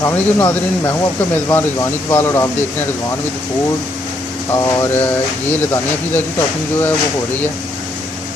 अल्लाम नाजरीन, मैं हूँ आपका मेज़बान रिजवान इकबाल और आप देख रहे हैं रिजवान विद फ़ूड और ये लदानिया पिज़्ज़ा की टॉपिंग जो है वो हो रही है।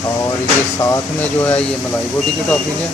और ये साथ में जो है ये मलाई बोटी की टॉपिंग है।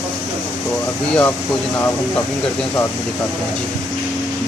तो अभी आपको जनाब हम टॉपिंग करते हैं, साथ में दिखाते हैं। जी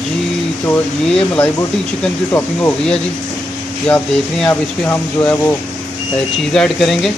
जी तो ये मलाई बोटी चिकन की टॉपिंग हो गई है जी। ये आप देख रहे हैं, अब इस पर हम जो है वो चीज़ ऐड करेंगे।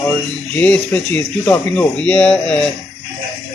और ये इस पर चीज़ की टॉपिंग हो गई है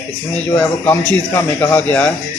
इसमें जो है वो कम चीज़ का हमें कहा गया है।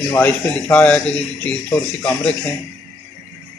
इनवाइस पे लिखा है कि चीज़ थोड़ी सी कम रखें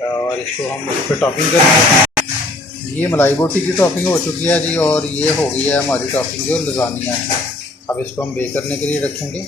और इसको हम उस पर टॉपिंग करेंगे ये मलाई बोटी की टॉपिंग हो चुकी है जी और ये हो गई है हमारी टॉपिंग जो लजानिया है। अब इसको हम बेक करने के लिए रखेंगे।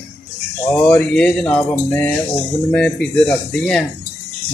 और ये जनाब हमने ओवन में पिज़्ज़े रख दिए हैं,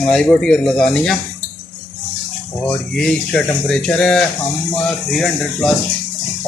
मलाई बोटी और लजानिया। और ये इसका टेम्परेचर है, हम 300 प्लस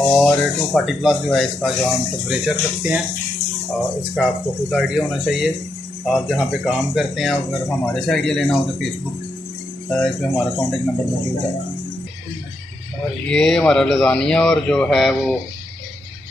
और 240 प्लस जो है, इसका जो हम टेम्परेचर रखते हैं, और इसका आपको खुद आइडिया होना चाहिए। आप जहाँ पे काम करते हैं, अगर हमारे से आइडिया लेना हो तो फेसबुक इसमें हमारा कॉन्टेक्ट नंबर मौजूद है। और ये हमारा लजानिया और जो है वो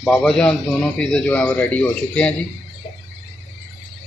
बाबा जान, दोनों पिज़्ज़े जो हैं वो रेडी हो चुके हैं जी।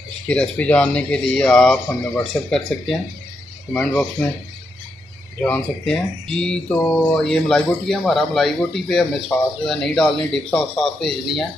इसकी रेसिपी जानने के लिए आप हमें व्हाट्सएप कर सकते हैं। कमेंट बॉक्स में। जान सकते हैं। जी तो ये मलाई बोटी है हमारा। मलाई बोटी पे हमें सॉस जो है नहीं डालनी, डिप सॉस साथ भेजनी है।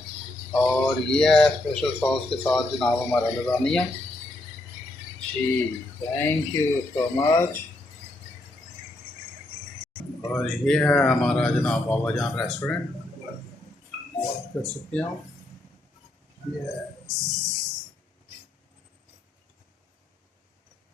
और ये है स्पेशल सॉस के साथ जनाब हमारा लगानी है। जी थैंक यू सो मच और ये है हमारा जनाब बाबा जान रेस्टोरेंट कर सकते हैं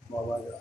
बाबा जान।